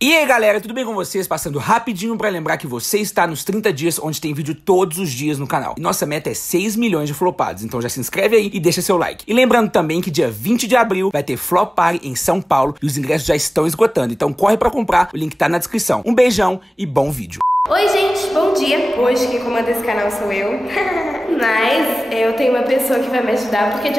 E aí galera, tudo bem com vocês? Passando rapidinho pra lembrar que você está nos 30 dias onde tem vídeo todos os dias no canal. E nossa meta é 6 milhões de flopados, então já se inscreve aí e deixa seu like. E lembrando também que dia 20 de abril vai ter Flop Party em São Paulo e os ingressos já estão esgotando, então corre pra comprar, o link tá na descrição. Um beijão e bom vídeo. Oi gente, bom dia! Hoje quem comanda esse canal sou eu, mas eu tenho uma pessoa que vai me ajudar, porque de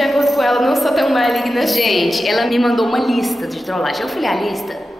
acordo com ela eu não sou tão maligna. Gente, ela me mandou uma lista de trollagem. Eu falei, a lista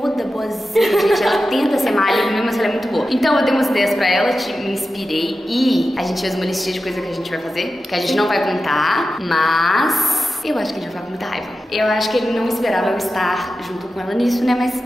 toda boazinha, gente. Ela tenta ser maligna, mesmo assim ela é muito boa. Então eu dei umas ideias pra ela, te, me inspirei e a gente fez uma listinha de coisa que a gente vai fazer, que a gente não vai contar, mas eu acho que gente vai ficar com muita raiva. Eu acho que ele não esperava eu estar junto com ela nisso, né? Mas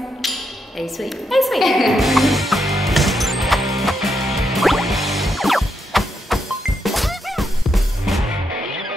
é isso aí. É isso aí.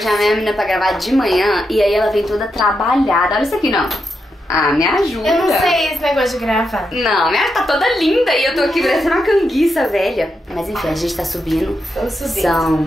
Chamei a menina pra gravar de manhã e aí ela vem toda trabalhada. Olha isso aqui, não. Ah, me ajuda. Eu não sei esse negócio de gravar. Não, minha tá toda linda e eu tô aqui parecendo uma canguiça velha. Mas enfim, a gente tá subindo. Estamos subindo. São...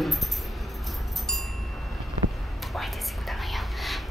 8 e 5 da manhã.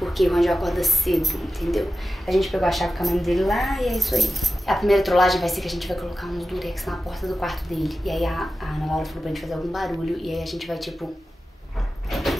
Porque o Anjo acorda cedo, entendeu? A gente pegou a chave com a mãe dele lá e é isso aí. A primeira trollagem vai ser que a gente vai colocar uns durex na porta do quarto dele. E aí a, a Ana Laura falou pra gente fazer algum barulho. E aí a gente vai, tipo,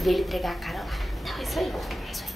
ver ele entregar a cara lá. Então é isso aí. É isso aí.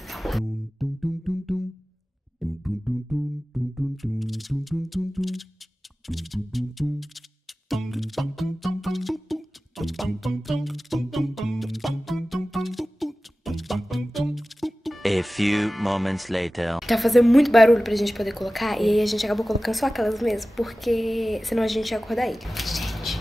A few moments later. Tá fazendo muito barulho pra gente poder colocar, e aí a gente acabou colocando só aquelas mesmo, porque senão a gente ia acordar ele. Gente,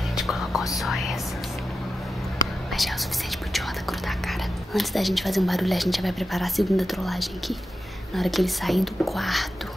a gente colocou só essas. Mas já é o suficiente pro idiota grudar a cara. Antes da gente fazer um barulho, a gente já vai preparar a segunda trollagem aqui. Na hora que ele sair do quarto,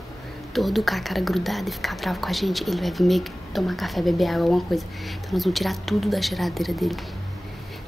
todo com a cara grudada e ficar bravo com a gente, ele vai vir meio que tomar café, beber água, alguma coisa. Então nós vamos tirar tudo da geladeira dele.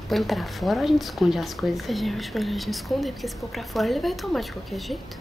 Põe pra fora ou a gente esconde as coisas? A gente acho melhor a gente esconder, porque se pôr pra fora ele vai tomar de qualquer jeito.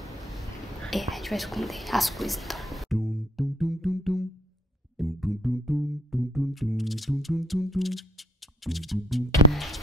É, a gente vai esconder as coisas então.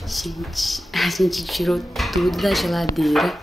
Gente, a gente tirou tudo da geladeira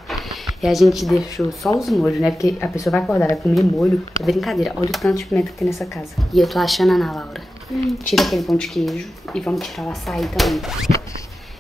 e a gente deixou só os molhos, né? Porque a pessoa vai acordar, vai comer molho. É brincadeira, olha o tanto de pimenta que tem nessa casa. E eu tô achando, Ana Laura. Tira aquele pão de queijo e vamos tirar o açaí também.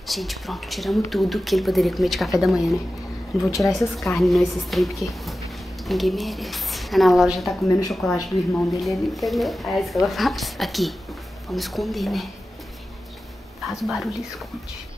Gente, pronto, tiramos tudo que ele poderia comer de café da manhã, né? Não vou tirar essas carnes, não, esses trem, porque ninguém merece. A Ana Laura já tá comendo chocolate do irmão dele ali, entendeu? É isso que ela faz. Aqui, vamos esconder, né? Faz o barulho e esconde.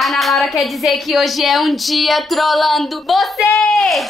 A Ana Laura quer dizer que hoje é um dia trollando você!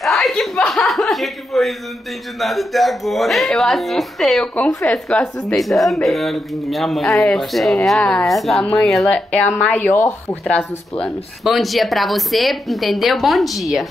Ai, que bala! O que, que foi isso? Eu não entendi nada até agora. Eu assustei, eu confesso que eu assustei também. Minha mãe Ah, essa, é, ah, essa mãe, ela é a maior por trás dos planos. Bom dia pra você, entendeu? Bom dia.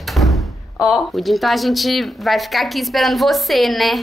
Ó, então a gente vai ficar aqui esperando você, né?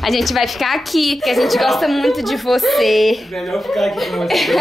É. A gente vai ficar aqui, porque a gente gosta muito de você. Melhor ficar aqui com você.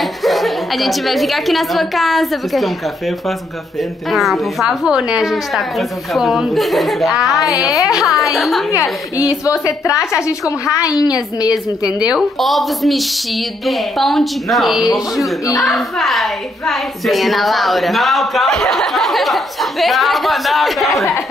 A gente vai ficar aqui na sua casa, porque... Vocês querem um café? Eu faço um café, não tem Ah, por favor, né? A gente tá com um fome. Ah, é, rainha. Isso, você trate a gente como rainhas mesmo, entendeu? Ovos mexidos, É. pão de Não, não vou queijo fazer, não. e... Ah, vai, vai. Fazem- Laura. Não, calma, calma. calma, não, calma.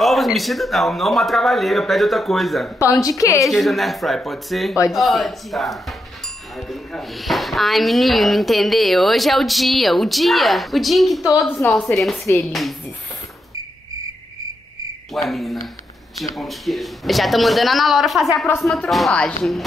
Ovos mexidos não, não uma trabalheira, pede outra coisa. Pão de Pão de queijo queijo. na air fry, pode ser? Pode ser. Pode. Tá. Ai, brincadeira. Ai, menino, entendeu? Hoje é o dia, o dia, o dia em que todos nós seremos felizes. Ué, menina, tinha pão de queijo? Eu já tô mandando a Ana Laura fazer a próxima trollagem.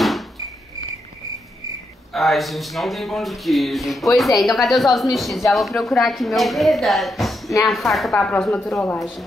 Ai, gente, não tem pão de queijo. Pois é, então cadê os ovos mexidos? Já vou procurar aqui meu, É verdade. minha faca para a próxima trollagem.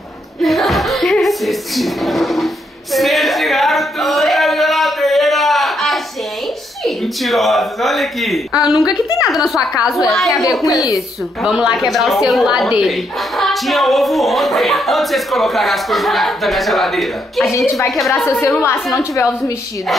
Vocês tiraram... Tudo da geladeira! A gente? Mentirosas, olha aqui. Ah, nunca que tem nada na sua casa, Ué, tem a ver com isso. Vamos lá quebrar o celular dele. Tinha ovo ontem. Onde vocês colocaram as coisas da da minha geladeira? A gente vai quebrar seu celular se não tiver ovos mexidos.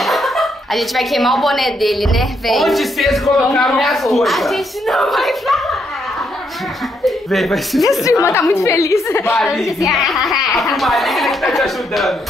A gente vai queimar o boné dele, né? Vem. Onde vocês colocaram minhas A coisas? gente não vai falar. Vem, vai se Minha irmã tá muito feliz. Maligna. A maligna que tá te ajudando.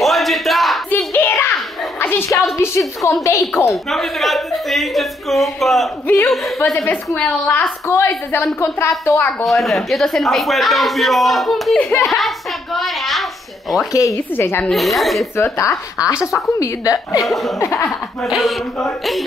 Onde tá? Se vira! A gente quer os vestidos com bacon. Não me trata assim, desculpa. Viu? Você fez com ela lá as coisas, ela me contratou agora. Eu tô sendo A bem. foi é tão pior. Acha agora, acha. Ó, que isso, gente. A menina, a pessoa tá. Acha sua comida. Mas eu não tô aqui.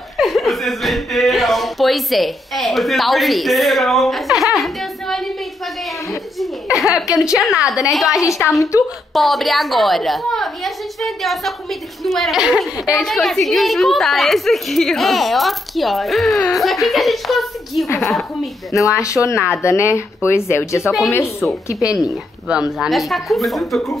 Vocês venderam. Pois é. É. Vocês Talvez. venderam. A gente vendeu seu alimento pra ganhar muito dinheiro. Porque não tinha nada, né? Então a gente tá muito pobre agora. Fome, e a gente vendeu a sua comida que não era comida. A gente conseguiu juntar esse aqui, ó. É, ó aqui, ó. Só que que a gente conseguiu com a sua comida. Não achou nada, né? Pois é, o dia Que só peninha. começou. Que peninha. Vamos, Vai ficar com Mas fome. eu tô com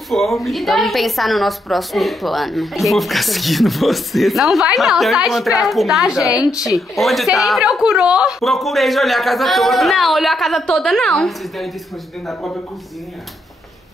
fome. E? Vamos pensar no nosso próximo plano. Eu vou ficar seguindo vocês. Não vai não, sai de perto da gente. Onde Você tá? nem procurou? Procurei de olhar a casa toda. Não, olhou a casa toda, não. Vocês devem ter escondido dentro da própria cozinha.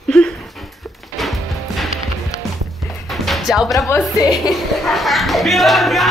Tchau pra você. Pilantra!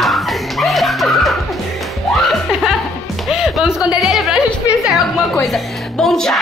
Vamos esconder ele pra gente pensar em alguma coisa. Bom dia.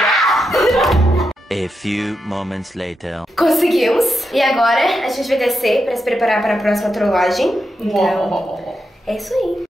A few moments later. Conseguimos. E agora a gente vai descer pra se preparar para a próxima trollagem. Então, é isso aí.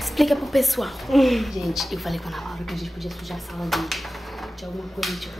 Explica pro pessoal. Gente, eu falei com a Ana Laura que a gente podia sujar a sala dele. De alguma coisa, tipo.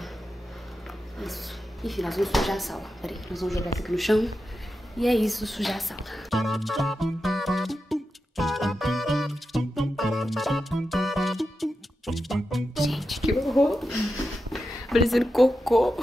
Isso. Enfim, nós vamos sujar a sala. Peraí, nós vamos jogar isso aqui no chão. E é isso, sujar a sala. Gente, que horror. Parecendo cocô.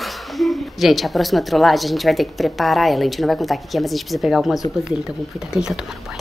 Gente, a próxima trollagem a gente vai ter que preparar ela. A gente não vai contar o que é, mas a gente precisa pegar algumas roupas dele. Então vamos aproveitar que ele tá tomando banho.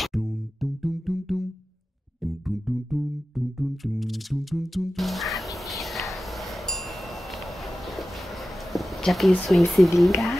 Já pensou em se vingar?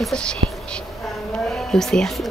Mas, gente, eu sei a senha.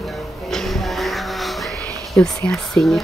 Eu sei a senha.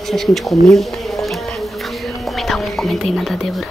Você acha que a gente comenta? Comenta. Comenta um. Comenta aí na da Débora.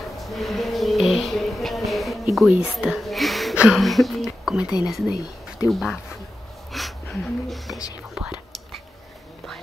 É. Egoísta. Comenta aí nessa daí. Tem o bafo. Deixa aí, vambora. Bora.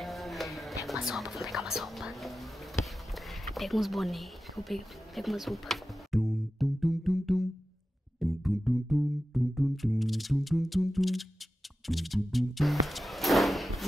Pega umas roupas, vamos pegar umas roupas. Pega uns bonés. Pega, pega umas roupas.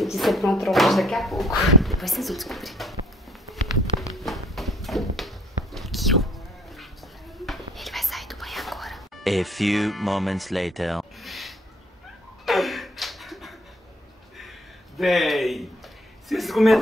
É pra uma trollagem daqui a pouco. Depois vocês vão descobrir. Aqui, ó. Ele vai sair do banho agora. A few moments later. Véi. Vocês comeram.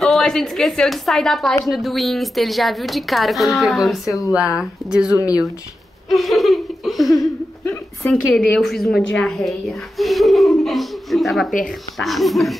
Ou a gente esqueceu de sair da página do Insta. Ele já viu de cara quando pegou no celular. Desumilde. Sem querer, eu fiz uma diarreia. Eu tava apertada.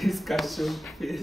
Esse cachorro fez.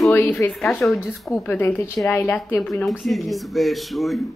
Foi, fez cachorro. Desculpa, eu tentei tirar ele a tempo e não Que consegui. isso, velho? Choio.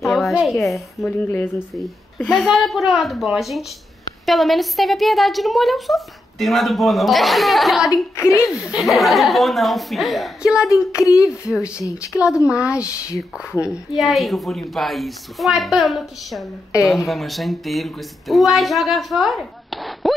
Eu acho Talvez. que é. Molho inglês, não sei. Mas olha por um lado bom, a gente pelo menos teve a piedade de não molhar o sofá. Tem lado bom, não. Que lado incrível! Tem lado bom, não, filha. Que lado incrível, gente. Que lado mágico. E Por que, aí? que eu vou limpar isso? Uai, filha? pano que chama. O É. pano vai manchar inteiro com esse trem. Uai, joga fora.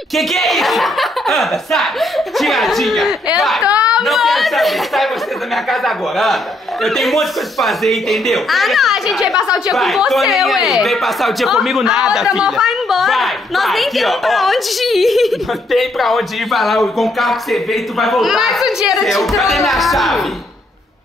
Que que é isso? Anda, sai! Tiradinha! Eu vai. tô Não quero saber, sai você da minha casa agora, anda! Eu tenho um monte de coisa pra fazer, entendeu? Ah, não, a gente vai passar o dia Vai, com tô você, ué. Vem passar o dia Ó, comigo a nada, outra filha. mão vai embora. Vai, Nós vai, nem aqui, temos ó, pra ó. onde ir. Não tem pra onde ir, vai lá, com o carro que você veio, tu vai voltar. Mas o dinheiro Céu, te Cadê minha chave?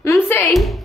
Não sei.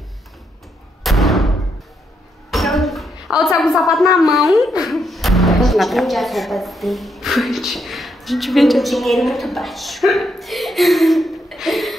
A outra saiu com o sapato na mão. Vende as roupas dele. A gente vende Um dinheiro muito baixo.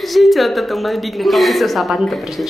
Gente, ela tá tão maligna. Calma, seu sapato não tá prestando.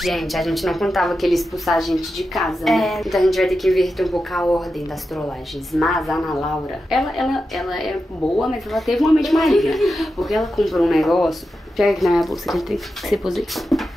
Gente, a gente não contava que ele expulsar a gente de casa, né? É. Então a gente vai ter que inverter um pouco a ordem das trollagens. Mas a Ana Laura, ela, ela, ela é boa, mas ela teve uma mente maligna. Porque ela comprou um negócio. Pega aqui na minha bolsa que tem que ser positivo.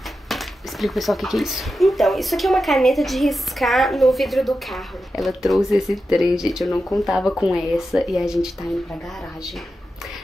Explica pessoal o que, que é isso. Então, isso aqui é uma caneta de riscar no vidro do carro. Ela trouxe esse trem, gente. Eu não contava com essa e a gente tá indo pra garagem.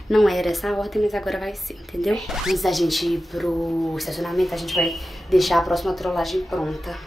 Não era essa a ordem, mas agora vai ser, entendeu? Antes da gente ir pro estacionamento, a gente vai deixar a próxima trollagem pronta.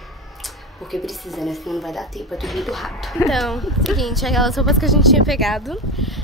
Porque precisa, né? Senão não vai dar tempo, é tudo muito rápido. Então, seguinte, aquelas roupas que a gente tinha pegado,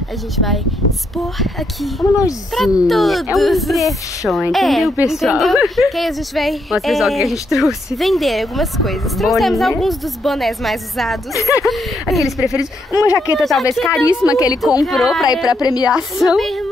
a gente vai expor aqui. Uma lojinha. Pra todos. É um brechó, entendeu, pessoal? Entendeu? Que aí a gente vai Mostra, pessoal, o é, que a gente trouxe. vender algumas coisas. Trouxemos Boné. alguns dos bonés mais usados. Aqueles preferidos. Uma jaqueta talvez jaqueta caríssima que ele comprou pra ir cara. pra Uma premiação. bermuda,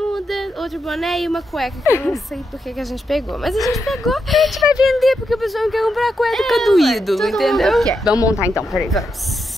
outro boné e uma cueca, que eu não sei por que a gente pegou. Mas a gente pegou. A gente vai vender, porque o pessoal não quer comprar a cueca Fica do ídolo, entendeu? Vamos montar então, peraí. Vamos.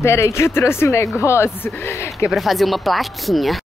Peraí que eu trouxe um negócio que é pra fazer uma plaquinha.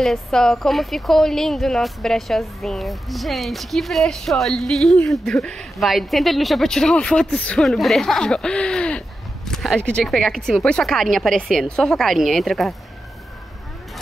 Olha só como ficou lindo o nosso brechózinho. Gente, que brechó lindo. Vai, senta ali no chão pra tirar uma foto sua no brechó. Acho que tinha que pegar aqui de cima. Põe sua carinha aparecendo. Só sua carinha. Entra com a...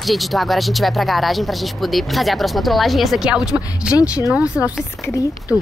Gente, então agora a gente vai pra garagem pra gente poder fazer a próxima trollagem. Essa aqui é a última. Gente, nossa, nosso inscrito.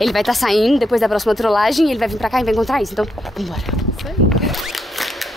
Ele vai estar saindo depois da próxima trollagem e ele vai vir pra cá e vai encontrar isso. Então, vambora. Isso aí.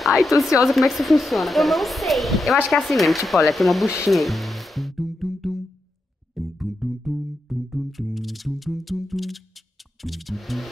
Ai, tô ansiosa. Como é que isso funciona? Eu não sei. Eu acho que é assim mesmo. Tipo, olha, tem uma buchinha aí.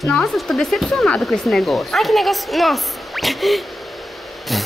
Nossa, eu tô decepcionada com esse negócio. Ai, que negócio. Nossa.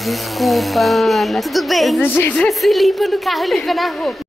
Desculpa, Ana. Tudo bem. Se limpa no carro, limpa na roupa.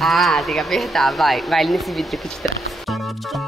Ah, tem que apertar. Vai, vai nesse vídeo aqui de trás.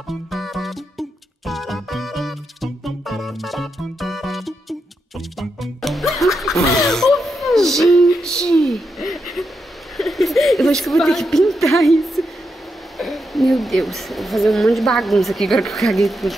Gente! Eu acho que eu vou ter que pintar isso. Meu Deus, eu vou fazer um monte de bagunça aqui agora que eu caguei tudo.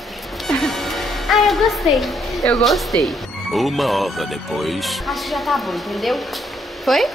Ah, eu gostei. Eu gostei. Uma hora depois. Acho que já tá bom, entendeu? Foi?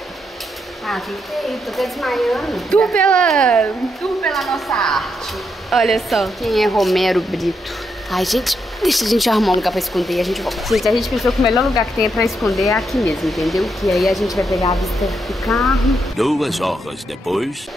Ah, fiquei, tô até desmaiando. Tu pela. Tu pela nossa arte. Olha só. Quem é Romero Brito? Ai, gente, deixa a gente arrumar um lugar pra esconder e a gente volta. Gente, a gente pensou que o melhor lugar que tem pra esconder é aqui mesmo, entendeu? Que aí a gente vai pegar a vista do carro. Duas horas depois.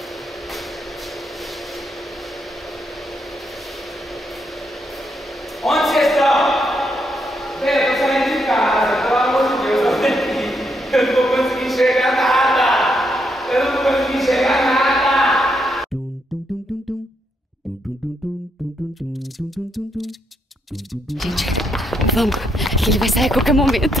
Vamos, que ele vai sair a qualquer momento.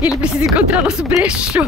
E ele precisa encontrar nosso brechó.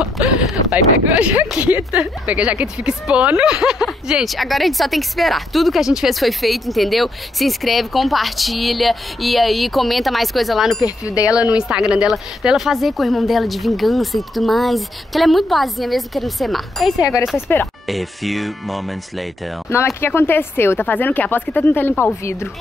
Vai pegar a jaqueta. Pega a jaqueta e fica expondo. Gente, agora a gente só tem que esperar. Tudo que a gente fez foi feito, entendeu? Se inscreve, compartilha e aí comenta mais coisa lá no perfil dela, no Instagram dela, pra ela fazer com o irmão dela de vingança e tudo mais. Porque ela é muito boazinha mesmo querendo ser má. É isso aí, agora é só esperar. A few moments later. Não, mas o que, que aconteceu? Tá fazendo o quê? Aposto que tá tentando limpar o vidro.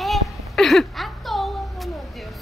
À toa, oh meu Deus.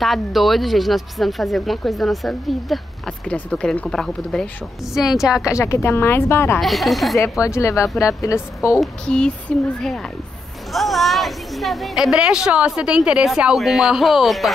Tá doido, gente. Nós precisamos fazer alguma coisa da nossa vida. As crianças estão querendo comprar roupa do brechó. Gente, a jaqueta é mais barata. Quem quiser pode levar por apenas pouquíssimos reais. Olá, a gente tá vendo. É brechó, você tem interesse em alguma roupa?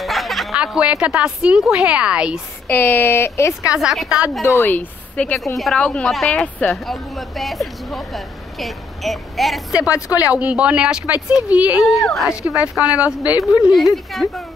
A cueca tá 5 reais. É, esse casaco tá 2. Você quer comprar alguma peça? Alguma peça de roupa que é, era Você pode escolher algum boné, acho que vai te servir, hein? Acho que vai ficar um negócio bem bonito. ficar bom.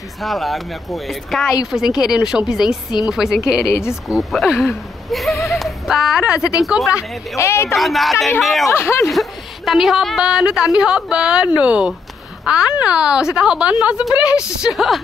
Vocês ralaram minha cueca. Caiu, foi sem querer no chão, pisei em cima, foi sem querer, desculpa. Para, você tem que comprar. boné, eu vou comprar nada, é me meu. roubando. Tá me roubando, tá me roubando. Ah, não. Você tá roubando nosso brechó.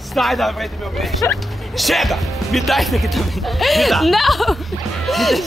Sai da frente do meu beijo. Chega! Me dá isso aqui também. Me dá. Não.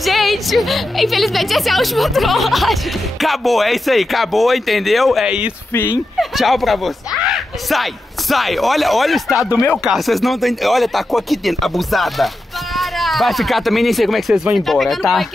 Gente, infelizmente essa é a última trollagem. Acabou, é isso aí. Acabou, entendeu? É isso, fim. Tchau pra você. Sai, sai. Olha, olha o estado do meu carro. Vocês não estão... Olha, tacou aqui dentro. Abusada. Para. Vai ficar também, nem sei como é que vocês vão embora, pegando tá?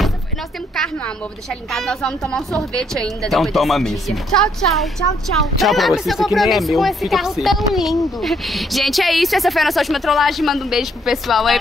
Temos carro, meu amor. Vou deixar ele em casa. Nós vamos tomar um sorvete ainda. Então toma mesmo. dia. Tchau, tchau, tchau, tchau. Tchau pra Vai lá você, pro seu isso aqui nem é compromisso meu, com esse fica carro pra tão lindo. Gente, é isso. Essa foi a nossa última trollagem. Manda um beijo pro pessoal aí.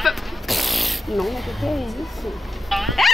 Não, o que, que é isso?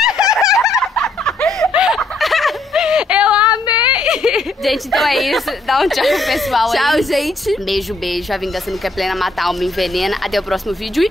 Eu amei! Gente, então é isso. Dá um tchau pro pessoal aí. Tchau, gente. Beijo, beijo. A vingança nunca é plena, mata a alma, envenena. Até o próximo vídeo e